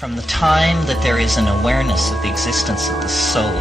From the time that there is an awareness of the existence of the soul,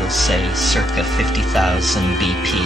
we'll say circa 50,000 BP,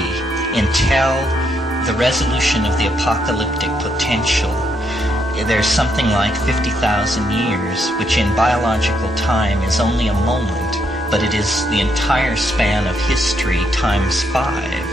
until the resolution of the apocalyptic potential, there's something like 50,000 years, which in biological time is only a moment, but it is the entire span of history times five.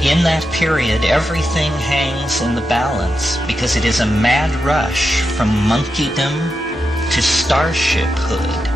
In that period, everything hangs in the balance because it is a mad rush from monkeydom to starshiphood.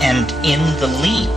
And in the leap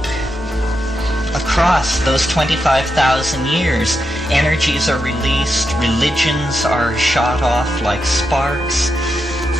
across those 25,000 years, energies are released, religions are shot off like sparks,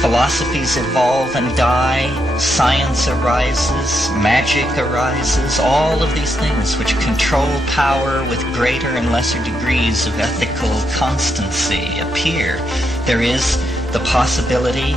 philosophies evolve and die, science arises, magic arises, all of these things which control power with greater and lesser degrees of ethical constancy appear. There is the possibility,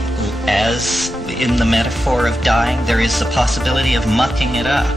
as in the metaphor of dying, there is the possibility of mucking it up,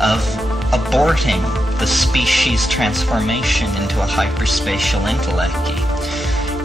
of aborting the species transformation into a hyperspatial intellecty.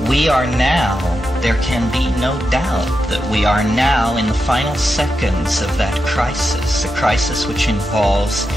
We are now, there can be no doubt that we are now in the final seconds of that crisis, a crisis which involves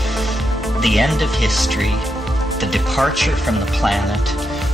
the end of history, the departure from the planet,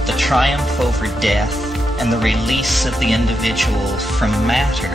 the triumph over death, and the release of the individual from matter.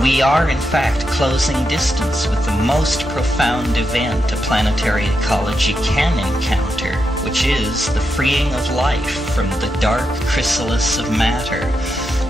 We are, in fact, closing distance with the most profound event a planetary ecology can encounter, which is the freeing of life from the dark chrysalis of matter.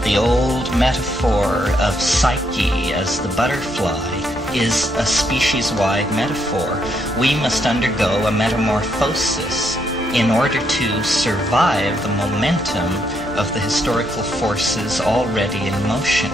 The old metaphor of psyche as the butterfly is a species-wide metaphor. We must undergo a metamorphosis in order to survive the momentum of the historical forces already in motion.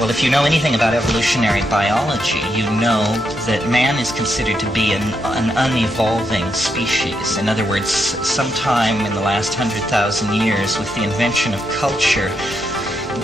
Well, if you know anything about evolutionary biology, you know that man is considered to be an, an unevolving species. In other words, sometime in the last hundred thousand years, with the invention of culture,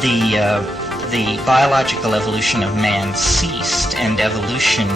the uh, the biological evolution of man ceased, and evolution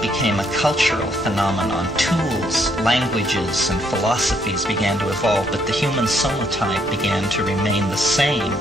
became a cultural phenomenon. Tools, languages, and philosophies began to evolve, but the human somatype began to remain the same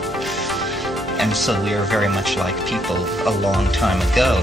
and so we are very much like people a long time ago.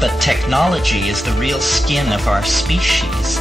But technology is the real skin of our species.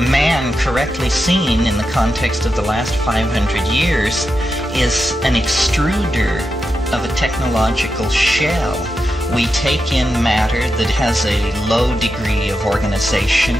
Man, correctly seen in the context of the last 500 years, is an extruder of a technological shell. We take in matter that has a low degree of organization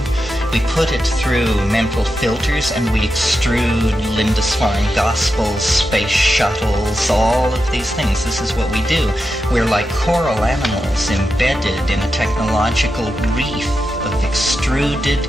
we put it through mental filters and we extrude Lindisfarne Gospels, space shuttles, all of these things. This is what we do. We're like coral animals embedded in a technological reef of extruded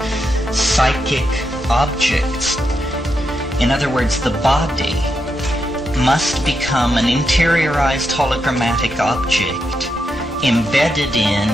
psychic objects. In other words, the body must become an interiorized hologrammatic object embedded in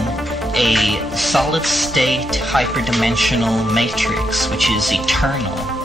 a solid state hyperdimensional matrix which is eternal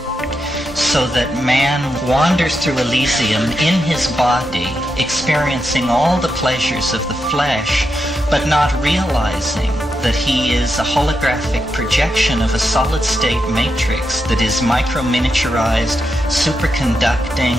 so that man wanders through Elysium in his body, experiencing all the pleasures of the flesh, but not realizing that he is a holographic projection of a solid state matrix that is micro-miniaturized, superconducting,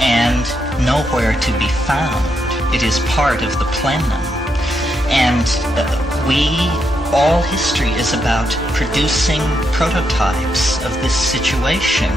and nowhere to be found. It is part of the plenum. And uh, we, all history is about producing prototypes of this situation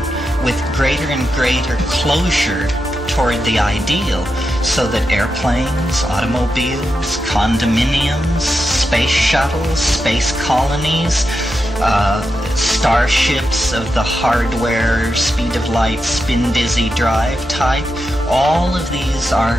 with greater and greater closure toward the ideal so that airplanes, automobiles, condominiums, space shuttles, space colonies, uh, starships of the hardware, speed of light, spindizzy drive type, all of these are,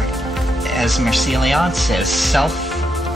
as Eliade says, self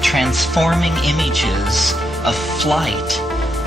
transforming images of flight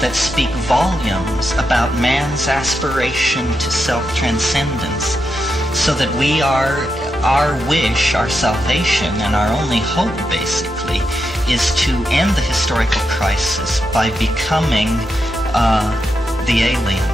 that speak volumes about man's aspiration to self-transcendence so that we are our wish, our salvation, and our only hope, basically, is to end the historical crisis by becoming uh, the alien,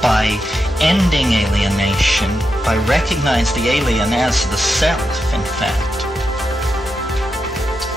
by ending alienation, by recognizing the alien as the self, in fact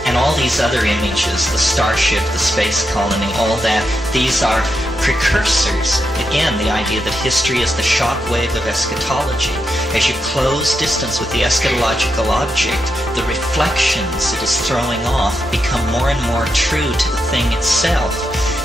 and all these other images, the starship, the space colony, all that, these are precursors. Again, the idea that history is the shockwave of eschatology. As you close distance with the eschatological object, the reflections it is throwing off become more and more true to the thing itself.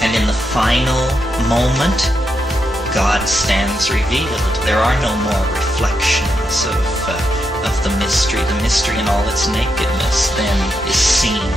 And in the final moment, God stands revealed. There are no more reflections of, uh, of the mystery. The mystery in all its nakedness then is seen,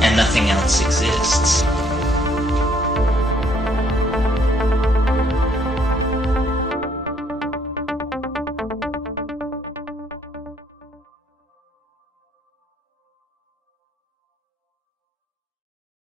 and nothing else exists.